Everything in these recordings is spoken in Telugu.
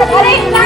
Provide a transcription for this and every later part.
అరే ఇంకా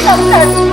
బాగా వెళ్ళి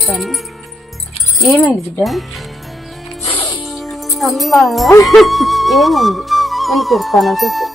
ఏడుస్తాను ఏమైంది బిడ్డ? అమ్మా. ఏమైంది? ఎందుకు కొడతాను చెప్పు.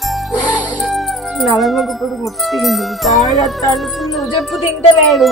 ముట్టింది బాగా తలుపు నువ్వు చెప్పు తింటలేడు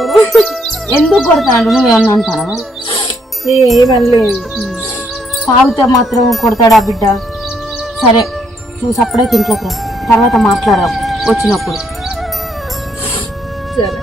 ఎందుకు కొడతాడు నువ్వేమన్నా అంటావా? ఏమనలేదు తాగితే మాత్రం కొడతాడా బిడ్డ? సరే చూసి అప్పుడే ఇంట్లోకి రా. తర్వాత మాట్లాడదాం. వచ్చినప్పుడు. సరే.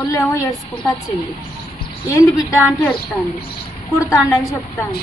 పొల్లేమో ఏడ్చుకుంటూ వచ్చింది. ఏంది బిడ్డ? అంటే ఏడుస్తాంది. కుడతాండు అని చెప్తాను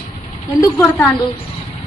ఎందుకు కొడతాండు?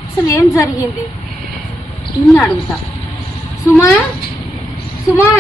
అసలు ఏం జరిగింది? నిన్ను అడుగుతా. సుమా? సుమా?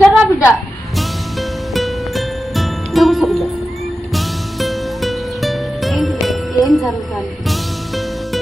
కర్రా బిడ్డ. ఏం జరుగుతుంది?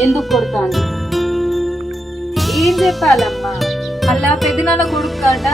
ఎందుకు కొడతాండు? ఏం చెప్పాలమ్మా? అలా పెద్దనాన్న కొడుకు కాట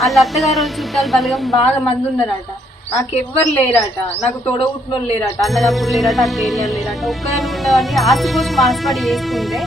వాళ్ళ అత్తగారు చుట్టాలు బలగం బాగా మంది ఉన్నారట. నాకు ఎవ్వరు లేరట. నాకు తోడబుట్టిన లేరట అన్నదప్పుడు లేరట అక్కేరియలు లేరట. ఒక్కదాని ఉన్నవన్నీ ఆస్తి కోసం మాసపడి చేసుకుంటే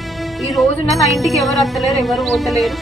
ఈ రోజున నా ఇంటికి ఎవరు వస్తలేరు ఎవరు పోతలేరు.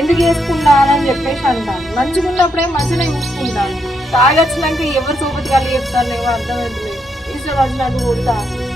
ఎందుకు చేసుకున్నాను అని చెప్పేసి అంటాను మంచిగా ఉన్నప్పుడే మంచిగా చూసుకుంటాను తాగొచ్చినాక ఎవరు సోపతి కలిగి చెప్తాను ఏమో అర్థమైంది ఇష్టం వచ్చినట్టు కొడతాను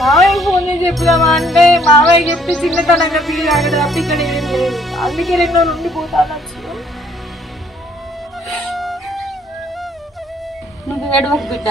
మావయ్య ఫోన్ చేసి చెప్పుదామా అంటే మావయ్య చెప్తే చిన్నతనంగా ఫీల్ కాగదు తప్ప ఇక్కడ ఏం లేదు. అందుకే నేను ఉండిపోతాను వచ్చిన నువ్వు ఏడవకు బిడ్డ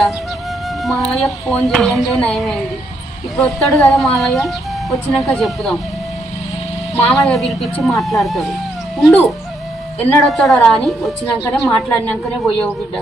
మావయ్య ఫోన్ చేయండి నయమైంది ఇప్పుడు వస్తాడు కదా మావయ్య? వచ్చినాక చెప్పుదాం. మావయ్య పిలిపించి మాట్లాడతాడు. ఉండు. ఎన్నడొస్తాడో రాని వచ్చినాకనే మాట్లాడినాకనే పోయావు బిడ్డ.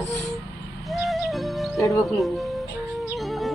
ఏడవకు నువ్వు.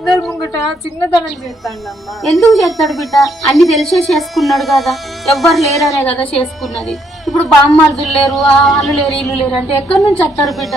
అందరు ముంగట చిన్నతనం చేస్తాడమ్మా. ఎందుకు చేస్తాడు బిడ్డ? అన్ని తెలిసే చేసుకున్నాడు కదా. ఎవ్వరు లేరనే కదా చేసుకున్నది. ఇప్పుడు బామ్మర్దులు లేరు ఆ వాళ్ళు లేరు ఇల్లు లేరు అంటే ఎక్కడి నుంచి వస్తారు బిడ్డ?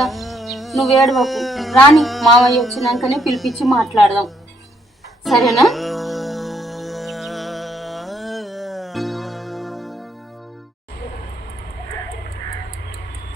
నువ్వు ఏడవకు. రాని మావయ్య వచ్చినాకనే పిలిపించి మాట్లాడదాం. సరేనా?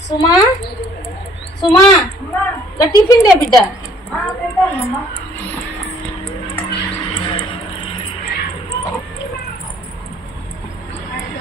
సుమా? సుమా? టిఫిన్ దే బిడ్డ.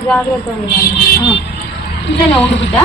జాగ్రత్త ఇంట్లోనే ఉండు బిడ్డ.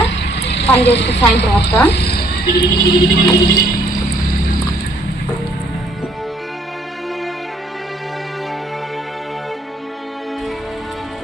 పని చేస్తే సాయంత్రం వస్తా.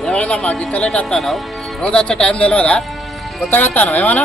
ఏమైందమ్మా గిట్టలేట్ వస్తాను రోజు వచ్చే టైం తెలియదా కొత్తగా వస్తాను ఏమన్నా?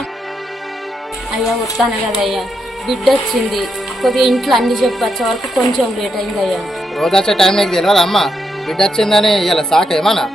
అయ్యా వస్తాను కదా అయ్యా బిడ్డ వచ్చింది. కొద్దిగా ఇంట్లో అన్ని చెప్పి వచ్చే వరకు కొంచెం లేట్ అయింది అయ్యా రోజు వచ్చే టైం నీకు తెలియదా అమ్మా? బిడ్డ వచ్చిందని ఇలా సాక ఏమన్నా?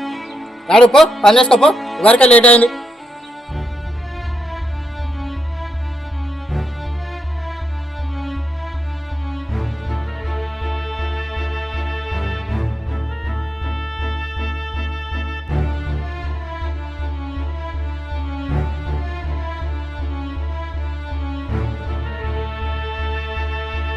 నాడు పో పని చేసుకోపో ఇవరకే లేట్ అయింది.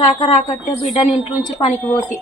రాక రాకట్టే బిడ్డని ఇంట్లోంచి పనికి పోతే.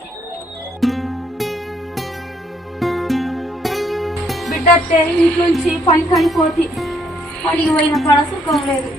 బిడ్డ అట్టే ఇంట్లోంచి పని కని పోతి పనికి పోయిన పడ సుఖం లేదు.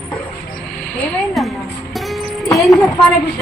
ఏమైందమ్మా? ఏం చెప్పాలి బిడ్డ?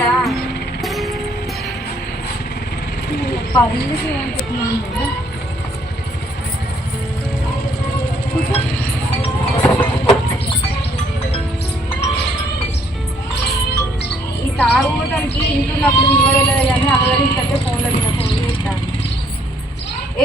ఈ తాగుబోతానికి ఇంట్లో ఉన్నప్పుడు విలువలేదు కానీ అవ్వగలిగితే ఫోన్లో నేను ఫోన్ చేస్తాను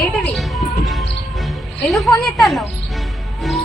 ఏంటిది? ఎందుకు ఫోన్ చేస్తాను నువ్వు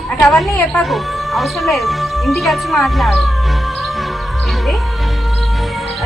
నాకు అవన్నీ చెప్పకు అవసరం లేదు. ఇంటికి వచ్చి మాట్లాడు.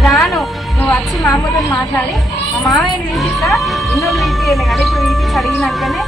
రాను నువ్వు వచ్చి మా అమ్మతో మాట్లాడి మా మామయ్య పిలిపిస్తా ఎన్నో పిలిపియలే కానీ ఇప్పుడు పిలిపించి అడిగినాకనే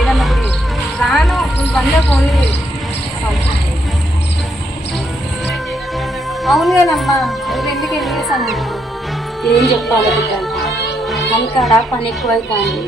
ఏదన్నా ఒకటి. రాను నువ్వు వంద ఫోన్లు చేయి. అవును కదమ్మా. నువ్వు ఎందుకు ఎందుకు ఏం చెప్పాలి మనకాడ పని ఎక్కువ అవుతుంది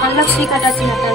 మళ్ళీ చీకటి వచ్చినట్టు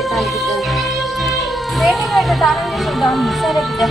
చూద్దాం సరే బిడ్డ.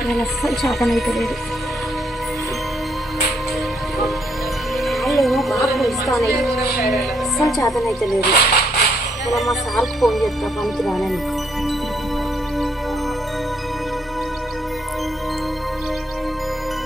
నేను అస్సలు చేతనైతే లేదు వాళ్ళేమో బాగా పిలుస్తానే అస్సలు చేతనైతే లేదు నేను మా సార్కి ఫోన్ చేస్తా పనికి రానని.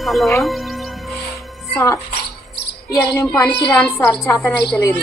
హలో. సార్ ఇవాళ నేను పనికి రాను సార్ చేతనైతే లేదు.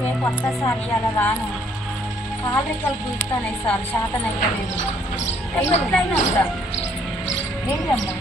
రేపు వస్తా సార్ ఇవాళ రాను. కాలు రెక్కలు కూర్చుతానే సార్ చేతనైతే లేదు. ఎప్పుడైనా వస్తా ఏంటమ్మా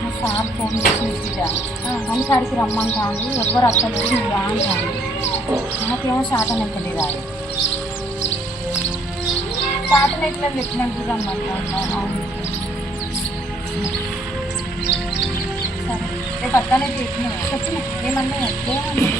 మా సార్ ఫోన్ చేసి పనికాడికి రమ్మంటాను ఎవరు అక్కలేదు నువ్వు రా అంటాను నాకేమో శాతం ఎక్కలేదు అది తాతలు ఎట్లా రమ్మంటాను రేపు అక్కనే చెప్పిన చెప్పిన ఏమన్నా ఏమన్నా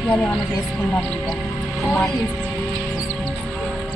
ఇవాళ ఏమైనా చేసుకుందాం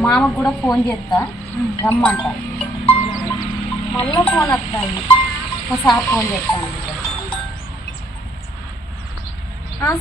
మామకు కూడా ఫోన్ చేస్తా. రమ్మంట. మళ్ళీ ఫోన్ వస్తాయి ఒకసారి ఫోన్ చేస్తాను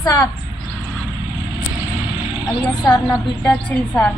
సార్. అయ్యో సార్ నా బిడ్డ వచ్చింది సార్.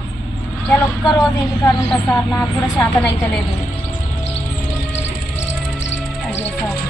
ఇవాళ ఒక్కరోజు ఇంటికాడ ఉంటా సార్. నాకు కూడా శాతం అయితే లేదు సార్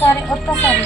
సరే వస్తా సార్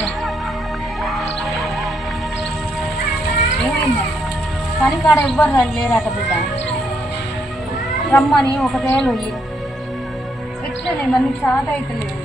ఏమైందా? పని కాడ ఎవ్వరు లేరాట బిడ్డ. రమ్మని ఒక వేలు ఎట్లనే మరి నీకు చాత అవుతలేదు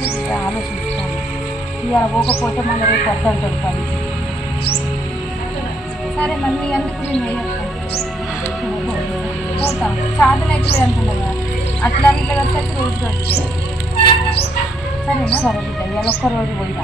బిడ్డ ఆలోచిస్తాను ఇవాళ పోకపోతే మన రేపు వద్దంటాడు దొరకాలి సరే మళ్ళీ ఎందుకు నేను వేయొస్తాను పోతాం. చాతలు అవుతలేదు అంటున్నావు అట్లా ఇట్లా వచ్చేసి రోజు వచ్చి సరేనా? సరే బిడ్డ ఇవాళ ఒక్కరోజు పోయినా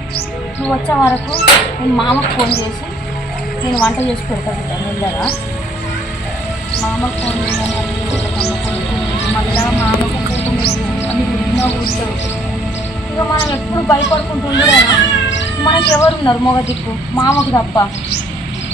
నువ్వు వచ్చే వరకు నేను మామకు ఫోన్ చేసి నేను వంట చేసి పెడతా బిడ్డ మెల్లగా మామకు ఫోన్ చేయమని మళ్ళా మామకు ఎన్నో కూర్చోవు ఇక మనం ఎప్పుడు భయపడుకుంటూ మనకి ఎవరు ఉన్నారు మొగ దిక్కు? మామకు తప్ప.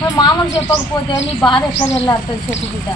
మరి మామకు చెప్పకపోతే నీ బాధ ఎట్లా వెళ్ళాడుతుంది చెప్పు బిడ్డ.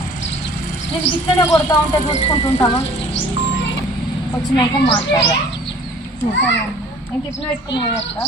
నేను ఇట్లనే కొడతా ఉంటే చూసుకుంటుంటామా వచ్చినాక మాట్లాడాలి నేను టిఫిన్ పెట్టుకుని పోయేస్తా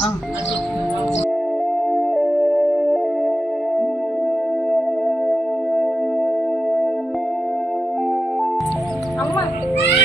అమ్మ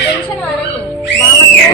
టెన్షన్ పడకు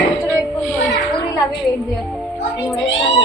కూర్చొని పెట్టుకుంటుంది పూరీలు అవి వెయిట్ చేయకు నేను వేస్తాను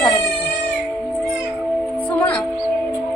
సరే బిడ్డ సుమా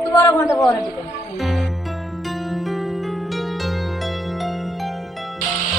తుమారో పోవాలి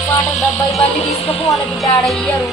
వాటర్ డబ్బా ఇవన్నీ తీసుకుపోవాలి బిడ్డ ఆడ ఇయ్యరు.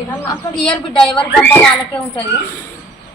ఇది అక్కడ బిడ్డ ఎవరి గంప వాళ్ళకే ఉంటుంది.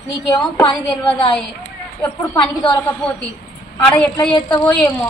నీకేమో పని తెలియదా ఎప్పుడు పనికి దొరకపోతే ఆడ ఎట్లా చేస్తావో ఏమో.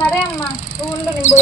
సరే అమ్మా నువ్వు ఉండు నేను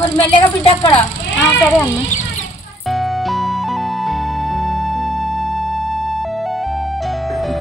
మరి మెల్లగా బిడ్డ అక్కడ. సరే అమ్మా.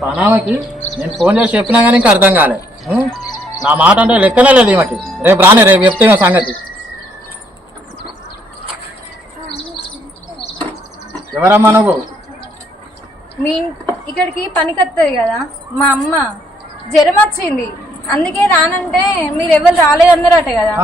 పనామకి నేను ఫోన్ చేసి చెప్పినా కానీ ఇంకా అర్థం కాలేదు నా మాట అంటే లెక్కనే లేదు ఈమెకి. రేపు రానే రేపు చెప్తే సంగతి. ఎవరమ్మా నువ్వు మీ ఇక్కడికి పనికి వస్తుంది కదా మా అమ్మ. జ్వరం వచ్చింది. అందుకే రానంటే మీరు ఎవరు రాలేదన్నారట కదా.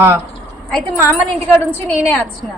అయితే మా అమ్మని ఇంటికాడ ఉంచి నేనే వచ్చిన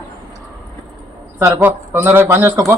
సరే పో. తొందరగా పని చేసుకోపో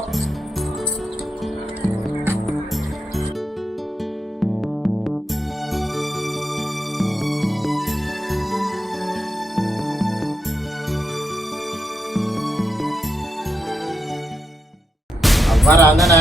అందనే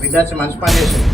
బిడ్డ వచ్చి మంచి పని చేసింది.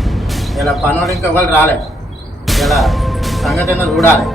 ఇలా పనులు ఇంకా ఎవరు రాలే. ఇలా ఏందో చూడాలి.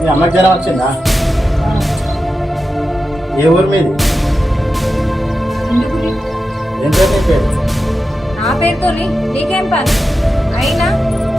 మీ అమ్మకి జ్వరం వచ్చిందా? ఏ ఊరు మీది? ఎందుకు ఏం పేరు నీ పేరు? నా పేరుతోని నీకేం పని? అయినా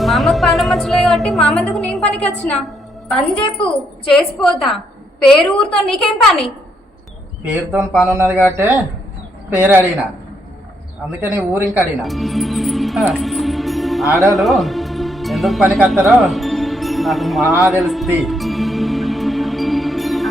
మా అమ్మకు పని వచ్చలేదు కాబట్టి మా అమ్మ ఎందుకు నేను పనికి వచ్చిన? పని చెప్పు చేసిపోతా పేరు ఊరితో నీకేం పని? పేరుతో పని ఉన్నది కాబట్టి పేరు అడిగిన అందుకని ఊరింక అడిగిన హ, ఆడోళ్ళు ఎందుకు పనికి వస్తారో నాకు మా తెలుస్తుంది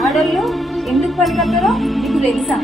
ఆడళ్ళు ఎందుకు పనికత్తారో నీకు తెలుసా?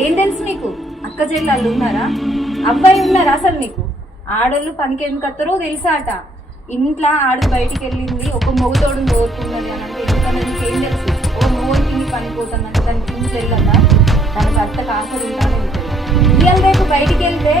ఏం తెలుసు నీకు? అక్క చెల్లెళ్ళు ఉన్నారా? అబ్బాయి ఉన్నారా అసలు నీకు? ఆడళ్ళు పనికి ఎందుకు వస్తారో తెలుసా అట ఇంట్లో ఆడు బయటికి వెళ్ళింది ఒక మొగుతోడు కోరుకున్నది నీ పని పోతుందంటే దానికి ఇంట్లో వెళ్ళదా తన భర్త కాసలు ఇవాళ రేపు బయటికి వెళ్తే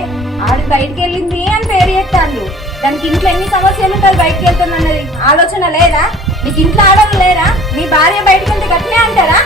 ఆడు బయటికి వెళ్ళింది అని పేరు చెప్తాను దానికి ఇంట్లో ఎన్ని సమస్యలు ఉంటాయి బయటికి వెళ్తానన్నది ఆలోచన లేదా నీకు ఇంట్లో ఆడలు లేరా నీ భార్య బయటికి వెళ్తే గట్లే అంటారా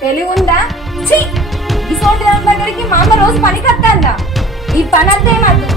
తెలివి ఉందా ఛీ ఇసోంటి దాని దగ్గరికి మా అమ్మ రోజు పనికి వస్తాందా ఈ పని అంతే మాకు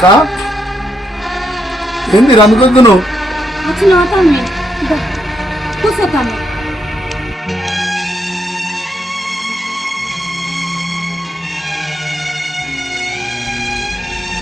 అక్క? ఏంది తమ్మి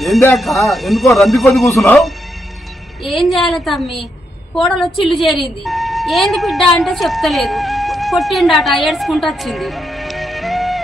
ఏందే అక్క? ఎందుకో రంది కొద్ది కూర్చున్నావు? ఏం చేయాలి తమ్మి? కోడలు వచ్చి ఇల్లు చేరింది. ఏంది బిడ్డ అంటే చెప్తలేదు. కొట్టిండాట ఏడ్చుకుంటూ వచ్చింది.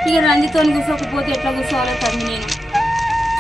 ఇక రందితో కూర్చోకపోతే ఎట్లా కూర్చోవాలో తమ్మి నేను?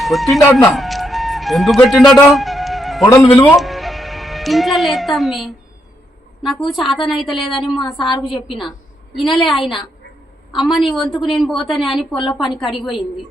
కొట్టిండాటనా? ఎందుకు కొట్టిండాట? కొడలు విలువ? ఇంట్లో లేదు తమ్మి. నాకు చేతనైతే లేదని మా సారుకు చెప్పిన. వినలే ఆయన. అమ్మ నీ వంతుకు నేను పోతానే అని పొల్ల పని కడిగిపోయింది.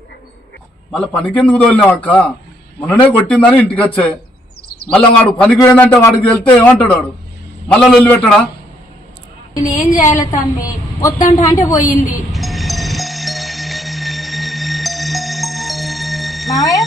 మళ్ళీ పనికి ఎందుకు తోలినావు అక్క? మొన్ననే కొట్టిందని ఇంటికి వచ్చే మళ్ళీ వాడు పనికి పోయిందంటే వాడికి వెళ్తే ఏమంటాడు వాడు? మళ్ళీ లొల్లి పెట్టడా? నేను ఏం చేయాలి తమ్మి? వద్దంట అంటే పోయింది. మావయ్య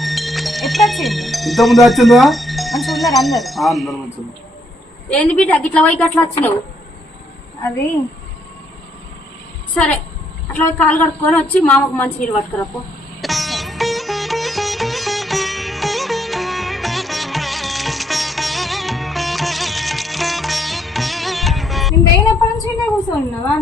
ఎట్లా వచ్చింది ఇంతకుముందు వచ్చిందా? అని ఉన్నారు అందరు. ఆ, అందరం వచ్చింది ఏంది బిడ్డ గిట్ల పోయి అట్లా వచ్చినావు? అది. సరే అట్లా పోయి కాలు కడుక్కొని వచ్చి మామకు మంచి నీళ్ళు పట్టుకురాపో నేను పోయినప్పటి నుంచి కూర్చోన్నావా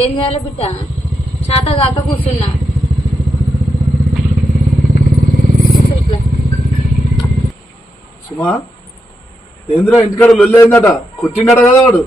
ఏం చేయాలి బిడ్డ? చేత కాక కూర్చున్నా కూర్చో ఇట్లా. సుమా ఎందులో ఇంటికాడ లొల్లి కొట్టిండట కదా వాడు.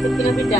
చెప్పిన బిడ్డ.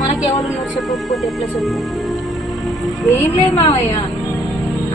మనకెవరు నువ్వు చెప్పకపోతే ఎట్లా చెప్పు? ఏం లేదు మావయ్య.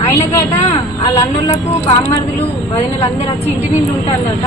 ఆయన కాట వాళ్ళ అన్నులకు బామ్మర్దులు వదినలు అందరు వచ్చి ఇంటి నిండి ఉంటారట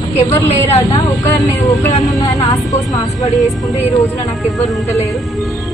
నాకు ఎవరు లేరట. ఒకరిని ఒకరన్నా ఉన్నారని ఆశ కోసం ఆశపడి వేసుకుంటే ఈ రోజున నాకు ఎవ్వరు ఉండలేరు.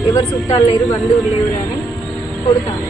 ఎవరు చుట్టాలు లేరు బంధువులు లేరు అని కొడతాను.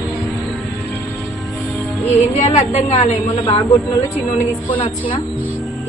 ఏం చేయాలో అర్థం కాలే. మొన్న బాగా కొట్టిన వాళ్ళు చిన్నోని తీసుకొని వచ్చిన.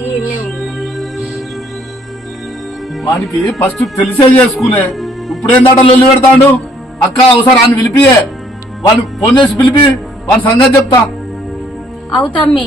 ఈ ఇన్నే ఉంది. వానికి ఫస్ట్ తెలిసే చేసుకునే. ఇప్పుడేందట లొల్లి పెడతాడు? అక్క ఒకసారి ఆయన పిలిపియే. వాడిని ఫోన్ చేసి పిలిపి వాని సంగతి చెప్తా. అవుతమ్మి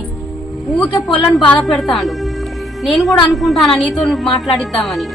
ఊరికే పొల్లని బాధ పెడతాడు. నేను కూడా అనుకుంటానా నీతో మాట్లాడిద్దామని.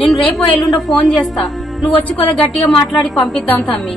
నేను రేపు ఎల్లుండో ఫోన్ చేస్తా. నువ్వు వచ్చి కొద్దిగా గట్టిగా మాట్లాడి పంపిద్దాం తమ్మి.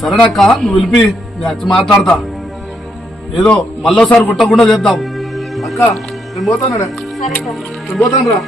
సరేనక్క నువ్వు పిలిపి నేను వచ్చి మాట్లాడతా. ఏదో మళ్ళోసారి పుట్టకుండా చేద్దాం. అక్క నేను పోతాను నేను పోతాను రా.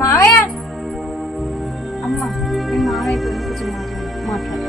మావయ్య! అమ్మ నేను మావయ్యతో కొంచెం మాట్లాడు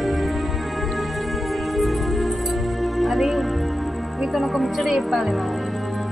అది మీతో ఒక ముచ్చట చెప్పాలి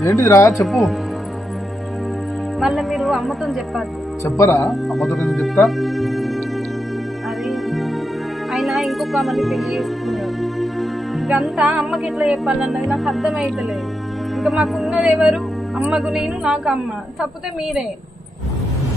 ఏంటిదిరా? చెప్పు. మళ్ళీ మీరు అమ్మతో చెప్పాలి చెప్పరా? అమ్మతో నేను చెప్తా? ఆయన ఇంకొక అమ్మని పెళ్ళి చేసుకున్నాడు. ఇదంతా అమ్మకి ఎట్లా చెప్పాలన్నది నాకు అర్థమైతలేదు ఇంకా మాకు ఉన్నది ఎవరు? అమ్మకు నేను నాకు అమ్మ. తప్పితే మీరే.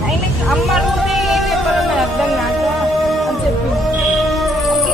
ఆయన అమ్మ అడిగితే ఏం చెప్పాలన్నది అర్థం కాక అని చెప్పి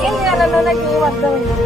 ఏం చేయాలన్నా నాకు ఏం అర్థమైంది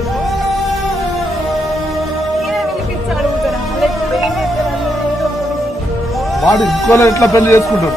వాడు ఇంకోలో ఎట్లా పెళ్ళి చేసుకుంటాడు?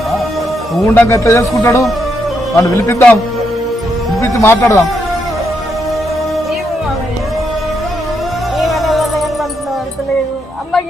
నువ్వు ఉండగా ఎట్లా చేసుకుంటాడు? వాడు పిలిపిద్దాం పిలిపించి మాట్లాడదాం.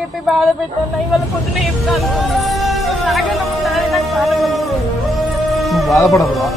చెప్పి బాధ పెట్టాను ఇవాళ పొద్దున చెప్తాను. నువ్వు బాధపడదురా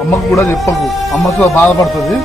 అమ్మకు కూడా చెప్పకు. అమ్మకు బాధపడుతుంది.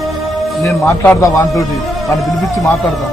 నేను మాట్లాడతా వానితోటి. వాడిని పిలిపించి మాట్లాడతా.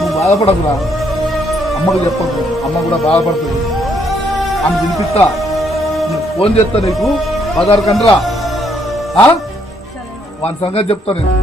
నువ్వు బాధపడకురా అమ్మకు చెప్పకు. అమ్మ కూడా బాధపడుతుంది. ఆమె వినిపిస్తా నేను ఫోన్ చేస్తా నీకు. బజార్ కండ్రా. ఆ? వాని సంగతి చెప్తా నేను.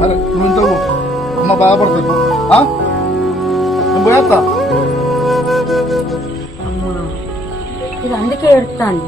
సరే నువ్వు ఇంట్లో. అమ్మ బాధపడుతుంది? నేను పోయేస్తా అమ్మా. ఇది అందుకే ఎడతాను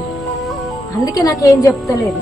అందుకే నాకేం చెప్తలేదు.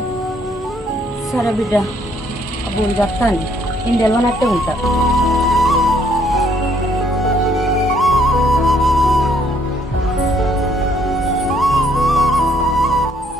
సరే బిడ్డ అప్పుడు చెప్తాను. నేను తెలియనట్టే ఉంటా.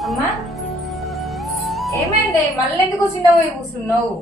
అమ్మా ఏమైంది? మళ్ళీ ఎందుకు చిన్న పోయి కూర్చున్నావు?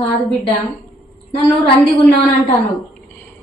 కాదు బిడ్డ నన్ను రందిగున్నావని అంటాను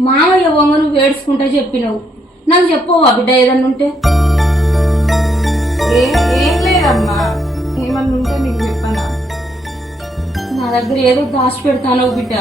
మామయ్య నువ్వు ఏడ్చుకుంటా చెప్పినావు. నాకు చెప్పవా బిడ్డ ఏదన్నా ఉంటే ఏం ఏం లేదమ్మా. ఏమన్నా ఉంటే నీకు చెప్పనా? నా దగ్గర ఏదో దాచి పెడతాను బిడ్డ.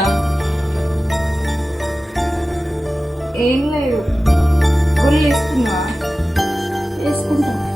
ఏం లేదు. గొల్లు వేసుకున్నా వేసుకుంటా.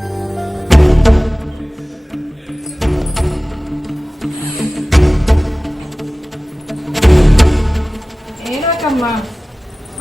మా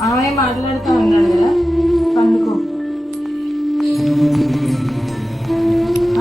ఆమె మాట్లాడుతూ ఉన్నాడు కదా పండుకో.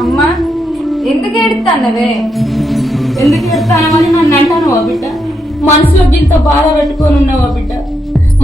అమ్మా ఎందుకు ఏడుతానవే ఎందుకు పెడతానమని నన్ను అంటాను బిడ్డ? మనసులో ఇంత బాధ పెట్టుకొని ఉన్నావా బిడ్డ?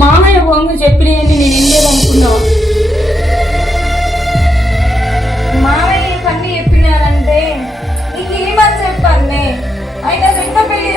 మామయ్య వంగు చెప్పినవన్నీ నేను వినలేదనుకున్నావా? మామయ్య ఇవన్నీ చెప్పినారంటే నీకు ఏమని చెప్పాలి? అయినా రెండో పెళ్ళి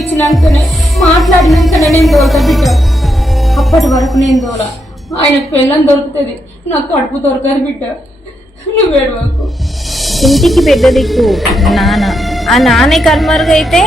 మామయ్యని మాట్లాడినాకనే నేను దోత బిడ్డ. అప్పటి వరకు నేను దోల ఆయన పెళ్ళం దొరుకుతుంది నాకు కడుపు దొరకదు బిడ్డ. నువ్వేడవకు ఇంటికి పెద్ద దిక్కు నాన్న. ఆ నానే కర్మరుగైతే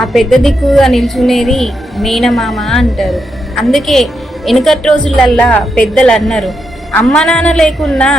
ఆ పెద్ద దిక్కుగా నిల్చునేది మేనమామ అంటారు. అందుకే వెనుకటి రోజులల్లా పెద్దలు అన్నారు అమ్మ నాన్న లేకున్నా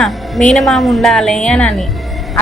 మేనమామ ఉండాలి అని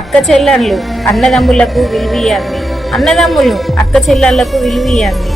అక్క చెల్లెళ్ళు అన్నదమ్ములకు విలువియ్యాలి. అన్నదమ్ములు అక్క చెల్లెళ్ళకు విలువియ్యాలి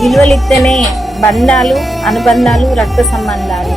విలువలిస్తేనే బంధాలు అనుబంధాలు రక్త సంబంధాలు.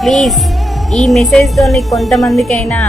ప్లీజ్ ఈ మెసేజ్తోని కొంతమందికైనా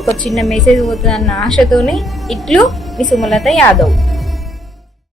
ఒక చిన్న మెసేజ్ పోతుందన్న ఆశతోనే ఇట్లు మీ సుమలత యాదవ్.